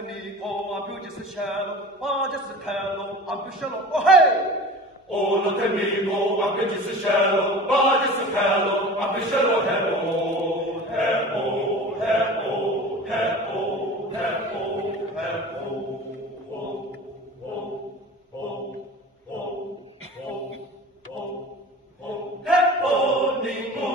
Montenegro, our bridges are shallow, our just a shallow, our shallow, oh hey! Oh Montenegro, our bridges are shallow, our just a shallow, our shallow, hello.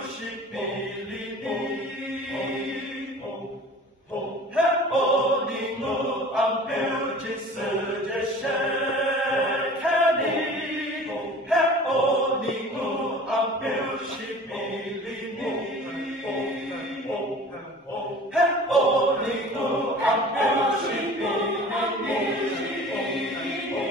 Ang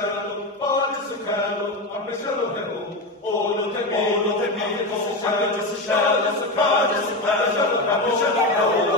Sicano, Padre Sicano, Apescano Peru, Olo Temido, Olo Temido, Apescano Sicano, Padre Sicano, Apescano Peru,